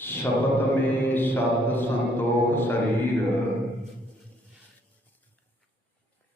ਸ਼ਬਦ ਮੇ ਸਤ ਸੰਤੋਖ ਸਰੀਰ।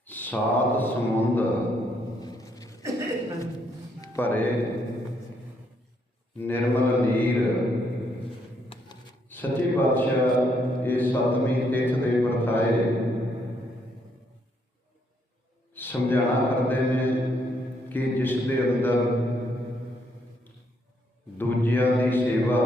ਸਾਧ ਸਮੁੰਦ ਭਰੇ ਨਿਰਮਲ ਨੀਰ ਸੱਚੇ ਪਾਤਸ਼ਾਹ ਇਹ ਸਤਵੀਂ ਤਿਥ ਦੇ ਵਰਤਾਏ ਸਮਝਾਣਾ ਕਰਦੇ ਨੇ ਕਿ ਜਿਸ ਦੇ ਅੰਦਰ ਦੂਜਿਆਂ ਦੀ ਸੇਵਾ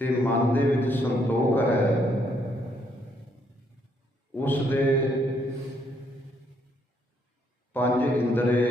ਤੇ ਮਨ ਦੇ ਵਿੱਚ ਸੰਤੋਖ ਹੈ, ਉਸ ਦੇ ਪੰਜ ਇੰਦਰੇ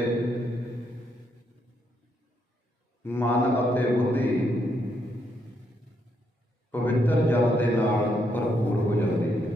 ਮਨ ਅਤੇ ਬੁੱਧੀ ਪਵਿੱਤਰ ਜਲ ਦੇ ਨਾਲ ਭਰਪੂਰ ਹੋ ਜਾਂਦੀ ਹੈ।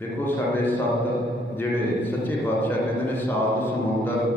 ਵੇਖੋ ਸਾਡੇ ਸੱਤ ਜਿਹੜੇ ਸੱਚੇ ਪਾਤਸ਼ਾਹ ਕਹਿੰਦੇ ਨੇ, ਸਾਤ ਸਮੁੰਦਰ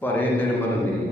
ਭਰੇ ਨਿਰਮਲ ਨੀਰ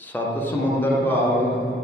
ਸੱਤ ਸਮੁੰਦਰ ਭਾਵ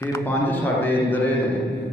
ਕਿ ਪੰਜ ਸਾਡੇ ਇੰਦਰੇ ਨੇ।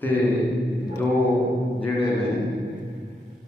ਤੇ ਦੋ ਜਿਹੜੇ ਨੇ,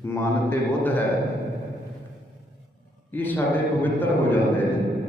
ਮਨ ਤੇ ਬੁੱਧ ਹੈ, ਇਹ ਸਾਡੇ ਪਵਿੱਤਰ ਹੋ ਜਾਂਦੇ ਨੇ।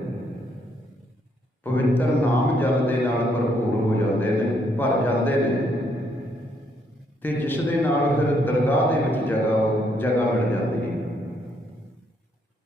ਪਵਿੱਤਰ ਨਾਮ ਜਲ ਦੇ ਨਾਲ ਭਰਪੂਰ ਹੋ ਜਾਂਦੇ ਨੇ, ਭਰ ਜਾਂਦੇ ਨੇ। ਤੇ ਜਿਸ ਦੇ ਨਾਲ ਫਿਰ ਦਰਗਾਹ ਦੇ ਵਿੱਚ ਜਗ੍ਹਾ ਜਗ੍ਹਾ ਮਿਲ ਜਾਂਦੀ ਹੈ।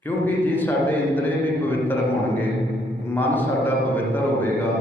ਕਿਉਂਕਿ ਜੇ ਸਾਡੇ ਇੰਦਰੇ ਵੀ ਪਵਿੱਤਰ ਹੋਣਗੇ ਮਨ ਸਾਡਾ ਪਵਿੱਤਰ ਹੋਵੇਗਾ,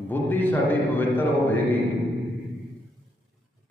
ਬੁੱਧੀ ਸਾਡੀ ਪਵਿੱਤਰ ਹੋਵੇਗੀ।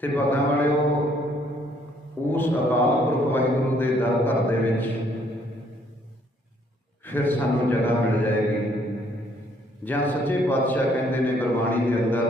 ਤੇ ਭਾਗਾਂ ਵਾਲਿਓ, ਉਸ ਅਕਾਲ ਪੁਰਖ ਵਾਹਿਗੁਰੂ ਦੇ ਦਰ ਘਰ ਦੇ ਵਿੱਚ ਫਿਰ ਸਾਨੂੰ ਜਗ੍ਹਾ ਮਿਲ ਜਾਏਗੀ। ਜਾਂ ਸੱਚੇ ਪਾਤਸ਼ਾਹ ਕਹਿੰਦੇ ਨੇ ਗੁਰਬਾਣੀ ਦੇ ਅੰਦਰ,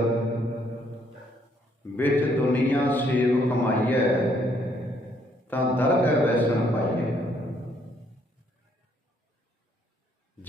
ਵਿੱਚ ਦੁਨੀਆ ਸੇਵ ਕਮਾਈਐ ਤਾਂ ਦਰਗਹਿ ਵੈਸਣ ਪਾਈਐ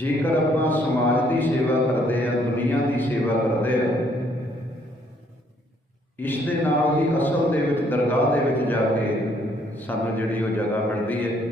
ਜੇਕਰ ਆਪਾਂ ਸਮਾਜ ਦੀ ਸੇਵਾ ਕਰਦੇ ਆ, ਦੁਨੀਆ ਦੀ ਸੇਵਾ ਕਰਦੇ ਆ, ਇਸ ਦੇ ਨਾਲ ਹੀ ਅਸਲ ਦੇ ਵਿੱਚ, ਦਰਗਾਹ ਦੇ ਵਿੱਚ ਜਾ ਕੇ ਸਾਨੂੰ ਜਿਹੜੀ ਉਹ ਜਗ੍ਹਾ ਮਿਲਦੀ ਹੈ,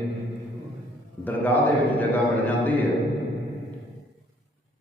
ਦਰਗਾਹ ਦੇ ਵਿੱਚ ਜਗ੍ਹਾ ਮਿਲ ਜਾਂਦੀ ਹੈ,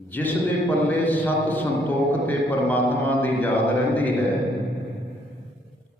ਜਿਸ ਦੇ ਪੱਲੇ ਸਤ ਸੰਤੋਖ ਤੇ ਪਰਮਾਤਮਾ ਦੀ ਯਾਦ ਰਹਿੰਦੀ ਹੈ,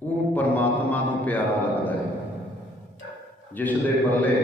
ਉਹ ਪਰਮਾਤਮਾ ਨੂੰ ਪਿਆਰਾ ਲੱਗਦਾ ਹੈ। ਜਿਸ ਦੇ ਪੱਲੇ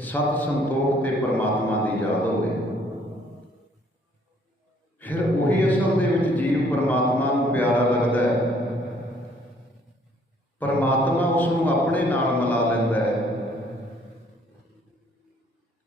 ਸਤ ਸੰਤੋਖ ਤੇ ਪਰਮਾਤਮਾ ਦੀ ਯਾਦ ਹੋਵੇ ਫਿਰ ਉਹੀ ਅਸਲ ਦੇ ਵਿੱਚ ਜੀਵ ਪਰਮਾਤਮਾ ਨੂੰ ਪਿਆਰਾ ਲੱਗਦਾ ਹੈ ਪਰਮਾਤਮਾ ਉਸ ਨੂੰ ਆਪਣੇ ਨਾਲ ਮਿਲਾ ਲੈਂਦਾ ਹੈ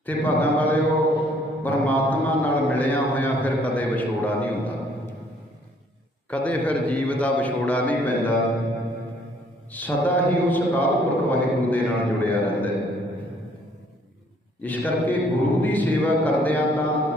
ਤੇ ਭਾਗਾਂ ਵਾਲਿਓ ਪਰਮਾਤਮਾ ਨਾਲ ਮਿਲਿਆ ਹੋਇਆ ਫਿਰ ਕਦੇ ਵਿਛੋੜਾ ਨਹੀਂ ਹੁੰਦਾ। ਕਦੇ ਫਿਰ ਜੀਵ ਦਾ ਵਿਛੋੜਾ ਨਹੀਂ ਪੈਂਦਾ। ਸਦਾ ਹੀ ਉਸ ਅਕਾਲ ਪੁਰਖ ਵਾਹਿਗੁਰੂ ਦੇ ਨਾਲ ਜੁੜਿਆ ਰਹਿੰਦਾ ਇਸ ਕਰਕੇ ਗੁਰੂ ਦੀ ਸੇਵਾ ਕਰਦਿਆਂ ਤਾਂ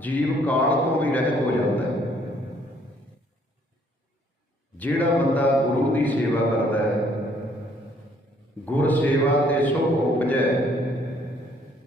ਜੀਵ ਕਾਲ ਤੋਂ ਵੀ ਰਹਿਤ ਹੋ ਜਾਂਦਾ ਹੈ। ਜਿਹੜਾ ਬੰਦਾ ਗੁਰੂ ਦੀ ਸੇਵਾ ਕਰਦਾ ਹੈ, ਗੁਰ ਸੇਵਾ ਤੇ ਸੁਖ ਉਪਜੈ।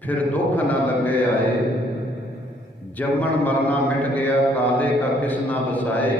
ਫਿਰ ਦੁੱਖ ਨਾ ਲੱਗੇ ਆਏ। ਜੰਮਣ ਮਰਨਾ ਮਿਟ ਗਿਆ ਕਾਲੇ ਕਾ ਕਿਸ ਨਾ ਵਸਾਏ?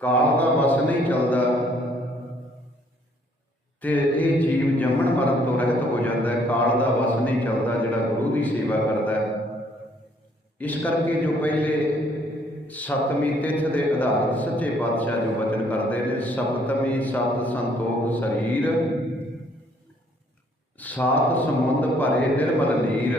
ਕਾਲ ਦਾ ਵਸ ਨਹੀਂ ਚੱਲਦਾ। ਤੇ ਇਹ ਜੀਵ ਜੰਮਣ ਮਰਨ ਤੋਂ ਰਹਿਤ ਹੋ ਜਾਂਦਾ ਹੈ। ਕਾਲ ਦਾ ਵਸ ਨਹੀਂ ਚੱਲਦਾ, ਜਿਹੜਾ ਗੁਰੂ ਦੀ ਸੇਵਾ ਕਰਦਾ ਹੈ। ਇਸ ਕਰਕੇ ਜੋ ਪਹਿਲੇ ਸਤਵੀਂ ਤਿਥ ਦੇ ਆਧਾਰ ਸੱਚੇ ਪਾਤਸ਼ਾਹ ਜੋ ਵਚਨ ਕਰਦੇ ਨੇ, ਸਪਤਮੀ ਸਤ ਸੰਤੋਖ ਸਰੀਰ ਸਾਤ ਸਮੁੰਦ ਭਰੇ ਨਿਰਮਲ ਨੀਰ।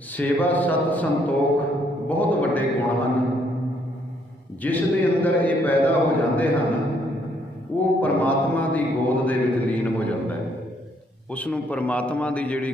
ਸੇਵਾ ਸਤ ਸੰਤੋਖ ਬਹੁਤ ਵੱਡੇ ਗੁਣ ਹਨ। ਜਿਸ ਦੇ ਅੰਦਰ ਇਹ ਪੈਦਾ ਹੋ ਜਾਂਦੇ ਹਨ, ਉਹ ਪਰਮਾਤਮਾ ਦੀ ਗੋਦ ਦੇ ਵਿੱਚ ਲੀਨ ਹੋ ਜਾਂਦਾ ਹੈ। ਉਸ ਨੂੰ ਪਰਮਾਤਮਾ ਦੀ ਜਿਹੜੀ